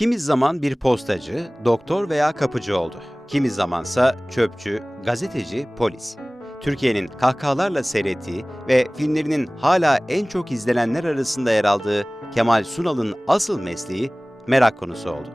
Kimi zaman bir postacı, doktor veya kapıcı oldu. Kimi zamansa çöpçü, gazeteci, polis. Türkiye'nin kahkahalarla seyrettiği ve filmlerinin hala en çok izlenenler arasında yer aldığı Kemal Sunal'ın asıl mesleği merak konusu oldu.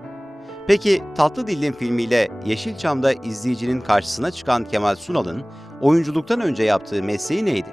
Peki Tatlı Dillim filmiyle Yeşilçam'da izleyicinin karşısına çıkan Kemal Sunal'ın oyunculuktan önce yaptığı mesleği neydi?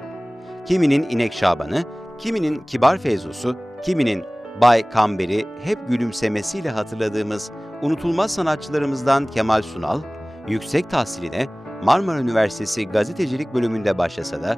Kiminin İnek Şaban'ı, kiminin Kibar Feyzusu, kiminin Bay Kamber'i hep gülümsemesiyle hatırladığımız unutulmaz sanatçılarımızdan Kemal Sunal, yüksek tahsiline Marmara Üniversitesi gazetecilik bölümünde başlasa da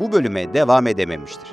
bu bölüme devam edememiştir.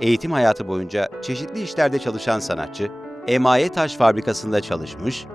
Eğitim hayatı boyunca çeşitli işlerde çalışan sanatçı, emaye taş fabrikasında çalışmış,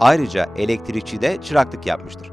ayrıca elektrikçide çıraklık yapmıştır.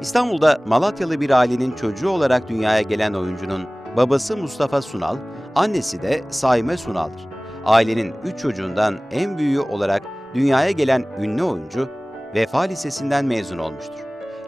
İstanbul'da Malatyalı bir ailenin çocuğu olarak dünyaya gelen oyuncunun babası Mustafa Sunal, annesi de Saime Sunal'dır. Ailenin üç çocuğundan en büyüğü olarak dünyaya gelen ünlü oyuncu, Vefa Lisesi'nden mezun olmuştur.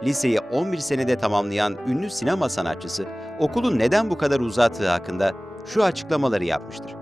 Liseyi 11 senede tamamlayan ünlü sinema sanatçısı, okulun neden bu kadar uzattığı hakkında şu açıklamaları yapmıştır.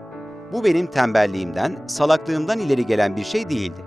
Bu benim tembelliğimden, salaklığımdan ileri gelen bir şey değildi.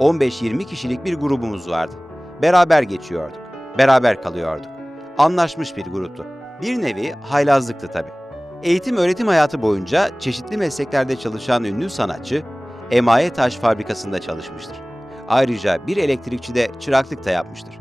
15-20 kişilik bir grubumuz vardı. Beraber geçiyorduk, beraber kalıyorduk. Anlaşmış bir gruptu. Bir nevi haylazlıktı tabii. Eğitim öğretim hayatı boyunca çeşitli mesleklerde çalışan ünlü sanatçı, emaye taş fabrikasında çalışmıştır. Ayrıca bir elektrikçide çıraklık da yapmıştır.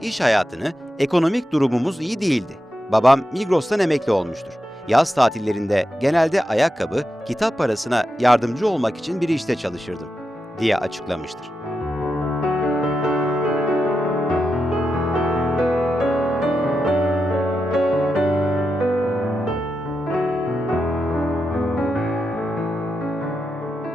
İş hayatını, ekonomik durumumuz iyi değildi. Babam Migros'tan emekli olmuştur. Yaz tatillerinde genelde ayakkabı, kitap parasına yardımcı olmak için bir işte çalışırdım, diye açıklamıştır.